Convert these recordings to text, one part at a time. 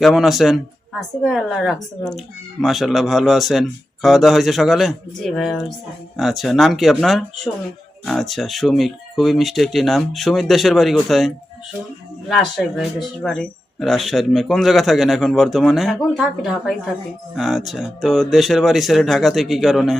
কেমন আছেন? আসি ভাই আল্লাহ রাখছে ভালো। মাশাল্লাহ ভালো আছেন। খাওয়া দাওয়া হয়েছে সকালে? জি ভাই হয়েছে। আচ্ছা নাম কি আপনার? সুমি। আচ্ছা সুমিক খুবই মিষ্টি একটি নাম। সুমিত দেশের বাড়ি কোথায়? রাজশাহী ভাই দেশের বাড়ি। রাজশাহীর মেয়ে। কোন জায়গা থাকেন এখন বর্তমানে? এখন থাকি ঢাকায় থাকি। আচ্ছা তো দেশের বাড়ি ছেড়ে ঢাকাতে কি কারণে?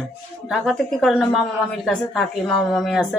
ঢাকাতে কি কারণে? মামা মামির কাছে থাকি মামা মামি আছে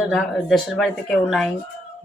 দেশের বাড়িতে কেউ নাই।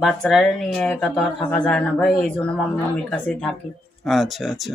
বাচ্চারা নিয়ে একা তো আর থাকা যায় না ভাই এই জন্য মামা মামির কাছেই থাকি। আচ্ছা আচ্ছা।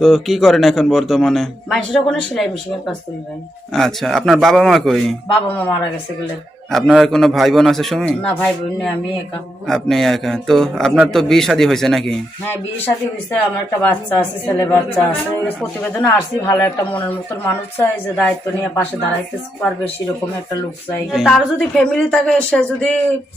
তো কি করেন এখন বর্তমানে? মানুষের ওখানে সেলাই মেশিনের কাজ করি ভাই। আচ্ছা আপনার বাবা মা কই? বাবা মা মারা গেছে গেলে। আপনার কোনো ভাই বোন আছে সুমি? না ভাই বোন নেই, আমি একা। আপনি একা। তো আপনার তো বিয়ে শাদী হয়েছে নাকি? হ্যাঁ বিয়ে সাথে হয়েছে আমার একটা বাচ্চা আছে ছেলে বাচ্চা আছে। প্রতিবেদনে আসছি ভালো একটা মনের মতন মানুষ চাই যে দায়িত্ব নিয়ে পাশে দাঁড়াইতে পারবে সেরকম একটা লোক চাই। তার যদি ফ্যামিলি থাকে সে যদি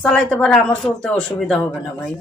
চালাইতে পারে আমার চলতে অসুবিধা হবে না ভাই।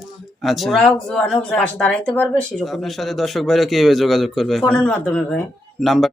আচ্ছা। বুড়া হোক জোয়ান হোক পাশে দাঁড়াইতে পারবে সেরকম আপনার সাথে দর্শক ভাইরা কীভাবে যোগাযোগ করবে ফোনের মাধ্যমে ভাই। নাম্বার